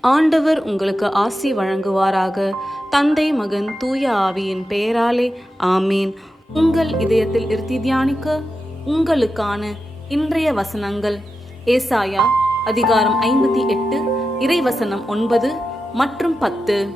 ஆண்டவர் உங்களுக்கு ஆசி வழங்குவாராக. தந்தை மகன் தூய ஆவியின் பெயராலே ஆமீன். உங்கள் இதயத்தில் இருத்தி தியானிக்க உங்களுக்கான இன்றைய வசனங்கள். ஏசாயா அதிகாரம் ஐம்பத்தி எட்டு இறைவசனம் ஒன்பது மற்றும் பத்து.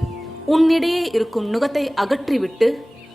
உன்னிடையே இருக்கும் நுகத்தை அகற்றிவிட்டு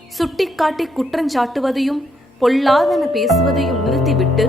சுட்டிக்காட்டி குற்றஞ்சாட்டுவதையும் பொல்லாதன பேசுவதையும் நிறுத்திவிட்டு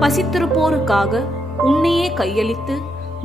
பசித்திருப்போருக்காக உன்னையே கையளித்து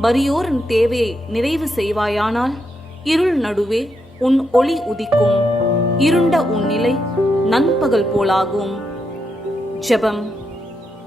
வறியோரின் தேவையை நிறைவு செய்வாயானால் இருள் நடுவே உன் ஒளி உதிக்கும். இருண்ட உன் நிலை நண்பகல் போலாகும். ஜெபம்.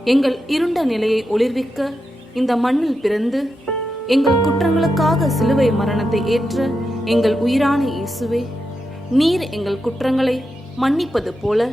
எங்கள் இருண்ட நிலையை ஒளிர்விக்க இந்த மண்ணில் பிறந்து எங்கள் குற்றங்களுக்காக சிலுவை மரணத்தை ஏற்ற எங்கள் உயிரான இயேசுவே நீர் எங்கள் குற்றங்களை மன்னிப்பது போல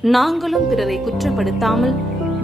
நாங்களும் பிறரை குற்றப்படுத்தாமல்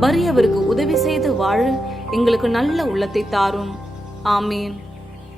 வறியவருக்கு உதவி செய்து வாழ. எங்களுக்கு நல்ல உள்ளத்தை தாரும். ஆமீன்.